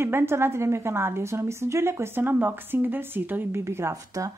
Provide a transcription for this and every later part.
tutti e bentornati nel mio canale, io sono Miss Giulia e questo è un unboxing del sito di BB Craft.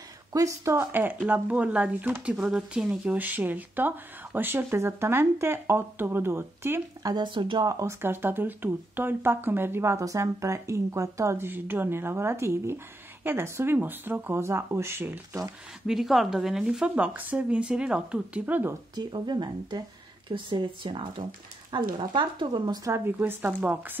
Questa è la bolla di tutti i prodottini che ho scelto, ho scelto esattamente 8 prodotti, adesso già ho scartato il tutto, il pacco mi è arrivato sempre in 14 giorni lavorativi e adesso vi mostro cosa ho scelto. Vi ricordo che nell'info box vi inserirò tutti i prodotti ovviamente che ho selezionato. Allora, parto con mostrarvi questa box,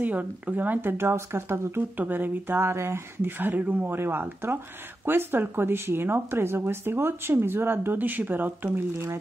io ovviamente già ho scartato tutto per evitare di fare rumore o altro. Questo è il codicino, ho preso queste gocce misura 12 x 8 mm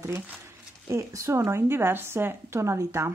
e sono in diverse tonalità.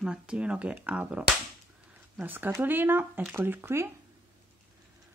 Un attimino che apro la scatolina, eccoli qui.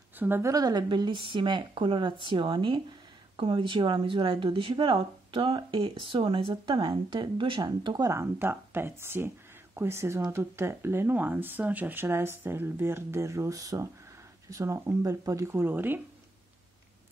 Sono davvero delle bellissime colorazioni, come vi dicevo la misura è 12 x 8 e sono esattamente 240 pezzi. Queste sono tutte le nuance c'è il celeste, il verde, il rosso ci sono un bel po' di colori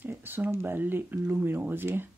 e sono belli luminosi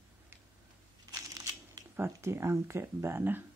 fatti anche bene.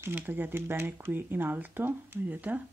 Sono tagliati bene qui in alto vedete?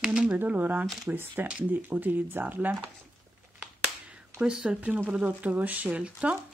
E non vedo l'ora anche queste di utilizzarle questo è il primo prodotto che ho scelto.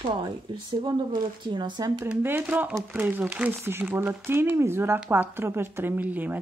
Poi il secondo prodottino sempre in vetro ho preso questi cipollottini misura 4 x 3 mm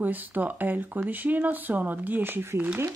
questo è il codicino sono 10 fili.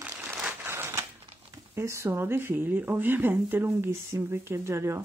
E sono dei fili ovviamente lunghissimi perché già li ho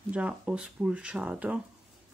già ho spulciato.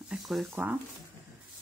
Eccole qua.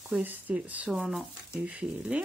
Questi sono i fili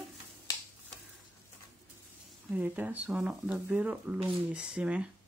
vedete sono davvero lunghissimi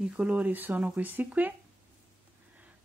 i colori sono questi qui.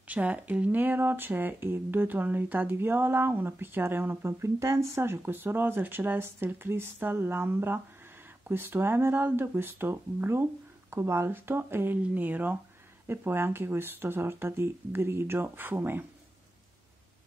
C'è il nero c'è due tonalità di viola una più chiara e una più intensa. C'è questo rosa il celeste il crystal l'ambra questo emerald questo blu cobalto e il nero. E poi anche questa sorta di grigio fumé.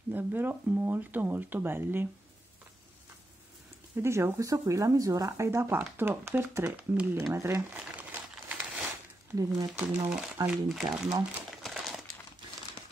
Davvero molto molto belli vi dicevo questo qui la misura è da 4 x 3 mm li rimetto di nuovo all'interno.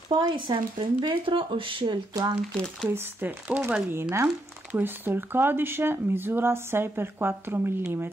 Poi sempre in vetro ho scelto anche queste ovaline. Questo è il codice misura 6 x 4 mm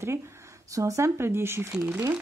sono sempre 10 fili.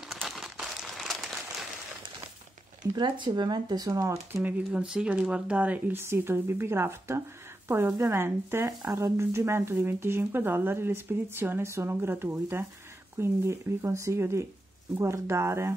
I prezzi ovviamente sono ottimi vi consiglio di guardare il sito di BB Craft poi ovviamente al raggiungimento di 25 dollari le spedizioni sono gratuite. Quindi vi consiglio di guardare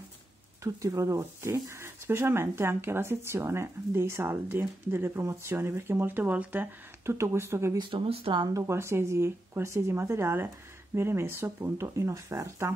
tutti i prodotti specialmente anche la sezione dei saldi delle promozioni perché molte volte tutto questo che vi sto mostrando qualsiasi, qualsiasi materiale viene messo appunto in offerta.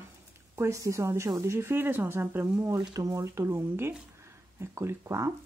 Questi sono dicevo 10 fili sono sempre molto molto lunghi. Eccoli qua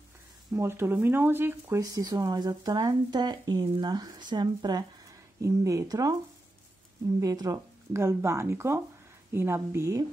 molto luminosi. Questi sono esattamente in sempre in vetro in vetro galvanico in AB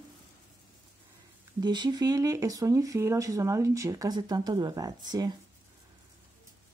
10 fili e su ogni filo ci sono all'incirca 72 pezzi.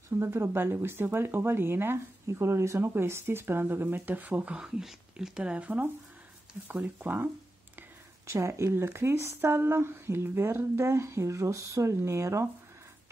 Sono davvero belle queste opaline. I colori sono questi sperando che mette a fuoco il, il telefono. Eccoli qua. C'è il crystal il verde il rosso il nero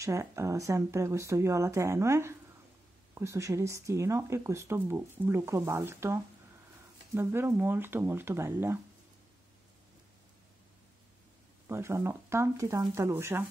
c'è uh, sempre questo viola tenue questo celestino e questo blu, blu cobalto. Davvero molto molto belle. Poi fanno tanti tanta luce.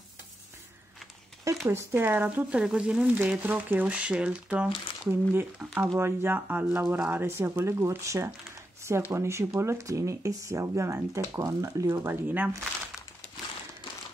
E queste erano tutte le cosine in vetro che ho scelto. Quindi ha voglia a lavorare sia con le gocce sia con i cipollottini e sia ovviamente con le ovaline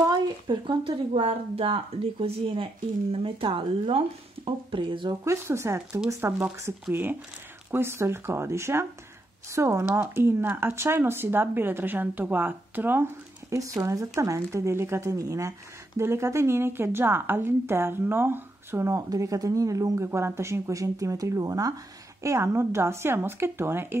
poi per quanto riguarda le cosine in metallo ho preso questo set questa box qui questo è il codice sono in acciaio inossidabile 304 e sono esattamente delle catenine delle catenine che già all'interno sono delle catenine lunghe 45 cm l'una e hanno già sia il moschettone e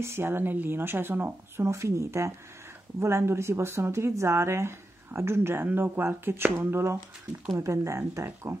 sia l'anellino cioè sono, sono finite. Volendoli si possono utilizzare aggiungendo qualche ciondolo come pendente ecco.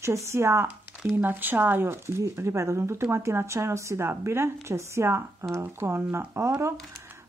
C'è sia in acciaio ripeto sono tutte quante in acciaio inossidabile c'è sia uh, con oro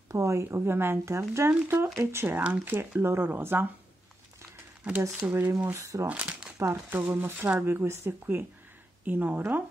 poi ovviamente argento e c'è anche l'oro rosa. Adesso ve le mostro parto col mostrarvi queste qui in oro.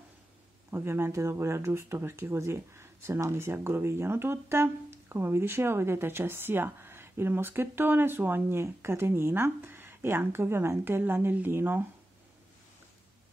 Ovviamente dopo le aggiusto perché così se no mi si aggrovigliano tutte. Come vi dicevo vedete c'è sia il moschettone su ogni catenina e anche ovviamente l'anellino.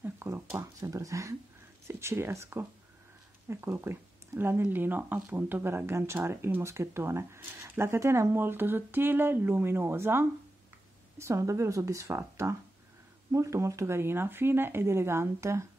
Eccolo qua sempre se, se ci riesco. Eccolo qui l'anellino appunto per agganciare il moschettone. La catena è molto sottile luminosa e sono davvero soddisfatta. Molto molto carina fine ed elegante.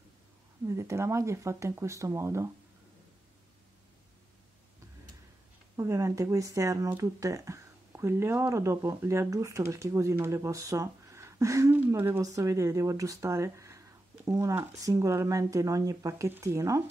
Vedete la maglia è fatta in questo modo. Ovviamente queste erano tutte quelle oro dopo le aggiusto perché così non le posso non le posso vedere devo aggiustare una singolarmente in ogni pacchettino.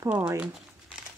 Poi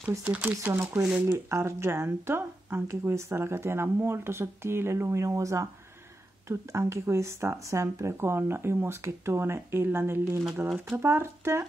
queste qui sono quelle lì argento anche questa la catena molto sottile luminosa anche questa sempre con il moschettone e l'anellino dall'altra parte.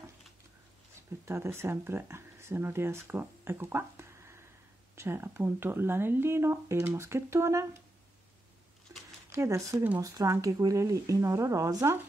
Aspettate sempre se non riesco ecco qua c'è appunto l'anellino e il moschettone. E adesso vi mostro anche quelle lì in oro rosa.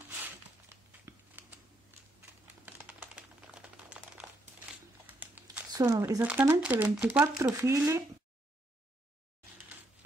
Sono esattamente 24 fili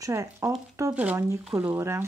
cioè 8 per ogni colore.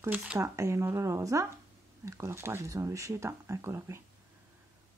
Questa è in oro rosa. Eccola qua ci sono riuscita. Eccola qui.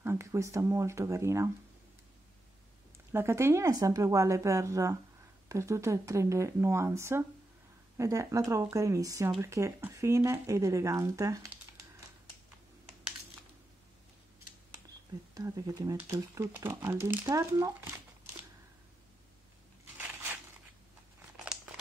Anche questa molto carina la catenina è sempre uguale per, per tutte e tre le nuance ed è la trovo carinissima perché fine ed elegante. Aspettate che ti metto il tutto all'interno.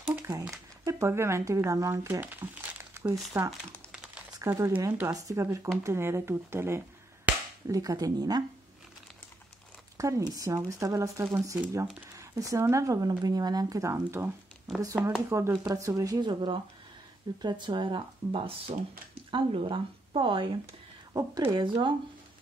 Ok e poi ovviamente vi danno anche questa scatolina in plastica per contenere tutte le, le catenine carinissima questa ve la straconsiglio. E se non erro non veniva neanche tanto. Adesso non ricordo il prezzo preciso però il prezzo era basso. Allora poi ho preso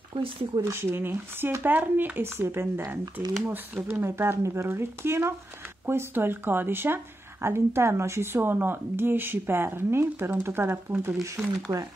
questi cuoricini sia i perni e sia i pendenti. Vi mostro prima i perni per orecchino. Questo è il codice. All'interno ci sono 10 perni per un totale appunto di 5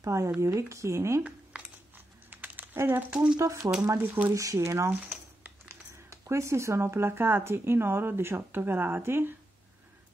paia di orecchini ed è appunto a forma di cuoricino. Questi sono placati in oro 18 carati.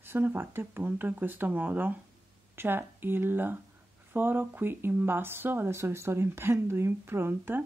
Sono fatti appunto in questo modo. C'è il foro qui in basso adesso che sto riempendo di impronte.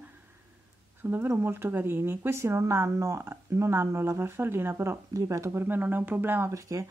Sono davvero molto carini. Questi non hanno, non hanno la farfallina però ripeto per me non è un problema perché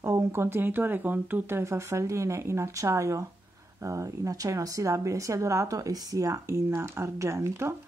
ho un contenitore con tutte le farfalline in acciaio uh, in acciaio inossidabile sia dorato e sia in argento.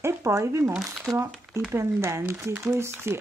E poi vi mostro i pendenti. Questi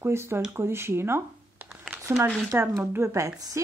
questo è il codicino. Sono all'interno due pezzi.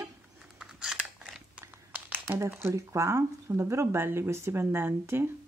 Ed eccoli qua. Sono davvero belli questi pendenti.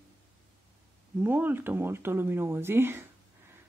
Molto molto luminosi.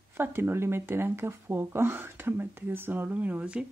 Infatti non li mette neanche a fuoco. Talmente che sono luminosi.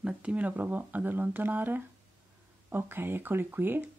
Un attimino provo ad allontanare ok eccoli qui.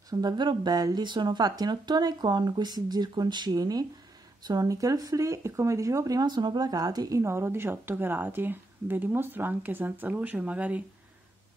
Sono davvero belli sono fatti in ottone con questi zirconcini sono nickel free e come dicevo prima sono placati in oro 18 carati. Ve li mostro anche senza luce magari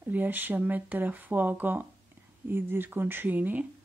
riesce a mettere a fuoco i zirconcini.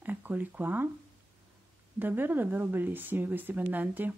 Eccoli qua. Davvero davvero bellissimi questi pendenti.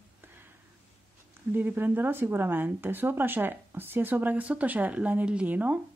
Li riprenderò sicuramente. Sopra c'è sia sopra che sotto c'è l'anellino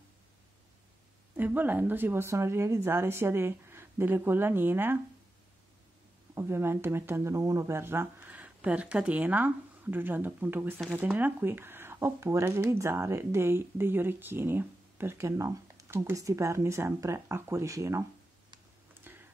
e volendo si possono realizzare sia dei, delle collanine ovviamente mettendone uno per, per catena aggiungendo appunto questa catenina qui oppure realizzare dei, degli orecchini perché no? Con questi perni sempre a cuoricino.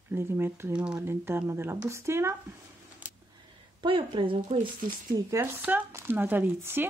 Li rimetto di nuovo all'interno della bustina. Poi ho preso questi stickers natalizi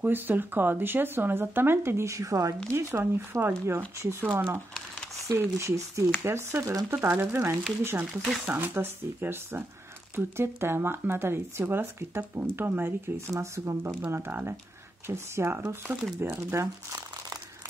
questo è il codice sono esattamente 10 fogli su ogni foglio ci sono 16 stickers per un totale ovviamente di 160 stickers tutti a tema natalizio con la scritta appunto Merry Christmas con Babbo Natale cioè sia rosso che verde.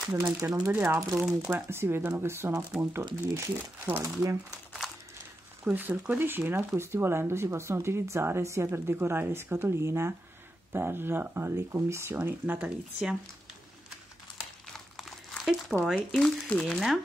Ovviamente non ve li apro comunque si vedono che sono appunto 10 fogli. Questo è il codicino e questi volendo si possono utilizzare sia per decorare le scatoline per uh, le commissioni natalizie. E poi infine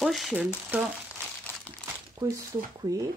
ho scelto questo qui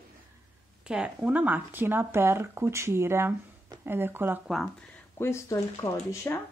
che è una macchina per cucire ed eccola qua. Questo è il codice.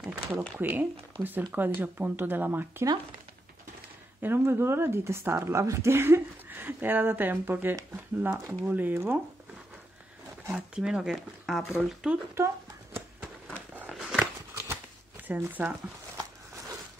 Eccolo qui. Questo è il codice appunto della macchina. E non vedo l'ora di testarla perché era da tempo che la volevo un attimino che apro il tutto senza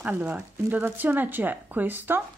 allora in dotazione c'è questo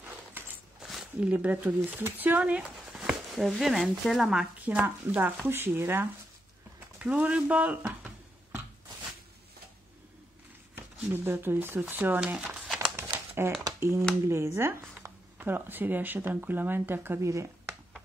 il libretto di istruzioni e ovviamente la macchina da cucire pluriball il libretto di istruzioni è in inglese però si riesce tranquillamente a capire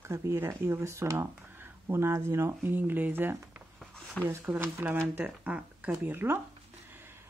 capire io che sono un asino in inglese riesco tranquillamente a capirlo.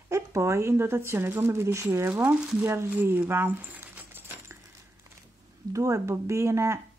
E poi in dotazione come vi dicevo vi arriva due bobine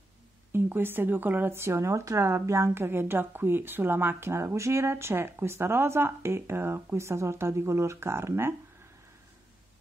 in queste due colorazioni. Oltre alla bianca che è già qui sulla macchina da cucire c'è questa rosa e uh, questa sorta di color carne.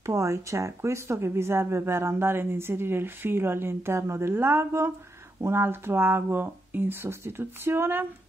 Poi c'è questo che vi serve per andare ad inserire il filo all'interno del lago un altro ago in sostituzione.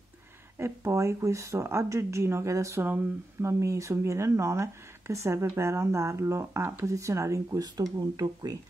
E poi questo aggeggino che adesso non, non mi sovviene il nome che serve per andarlo a posizionare in questo punto qui.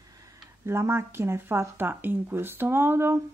La macchina è fatta in questo modo.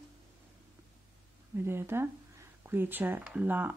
Vedete? Qui c'è la,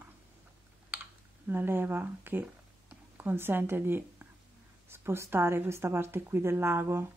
la leva che consente di spostare questa parte qui del lago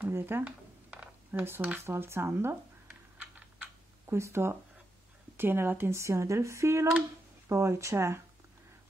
vedete adesso la sto alzando. Questo tiene la tensione del filo. Poi c'è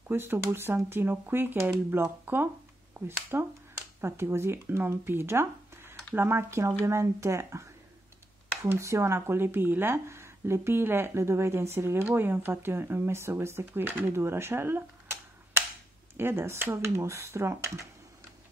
questo pulsantino qui che è il blocco. Questo. Infatti così non pigia. La macchina ovviamente funziona con le pile. Le pile le dovete inserire voi. Infatti ho messo queste qui le Duracell. E adesso vi mostro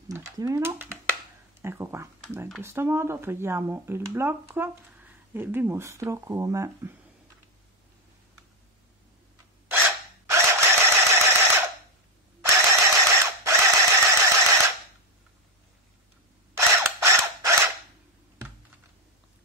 un attimino ecco qua in questo modo togliamo il blocco e vi mostro come.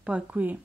Poi qui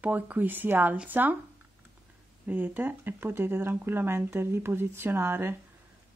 poi qui si alza vedete e potete tranquillamente riposizionare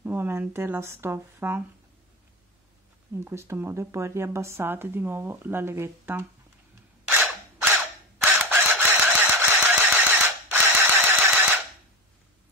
nuovamente la stoffa in questo modo e poi riabbassate di nuovo la levetta.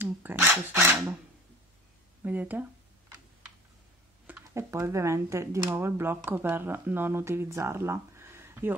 Ok in questo modo. Vedete? E poi ovviamente di nuovo il blocco per non utilizzarla. Io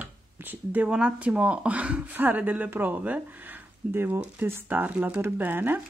devo un attimo fare delle prove. Devo testarla per bene.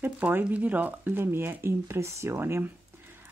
E poi vi dirò le mie impressioni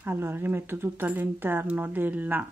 allora rimetto tutto all'interno della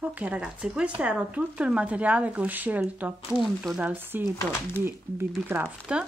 ok ragazzi questo era tutto il materiale che ho scelto appunto dal sito di bbcraft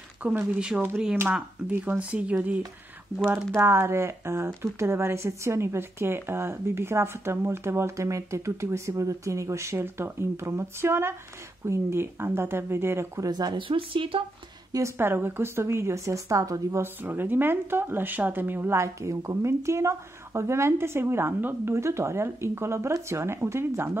come vi dicevo prima vi consiglio di guardare uh, tutte le varie sezioni perché eh, BBCraft molte volte mette tutti questi prodottini che ho scelto in promozione. Quindi andate a vedere e curiosare sul sito io spero che questo video sia stato di vostro gradimento lasciatemi un like e un commentino ovviamente seguiranno due tutorial in collaborazione utilizzando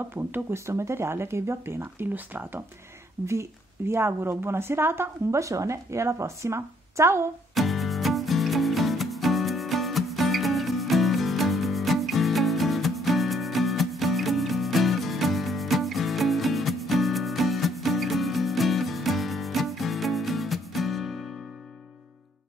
appunto questo materiale che vi ho appena illustrato. Vi, vi auguro buona serata un bacione e alla prossima. Ciao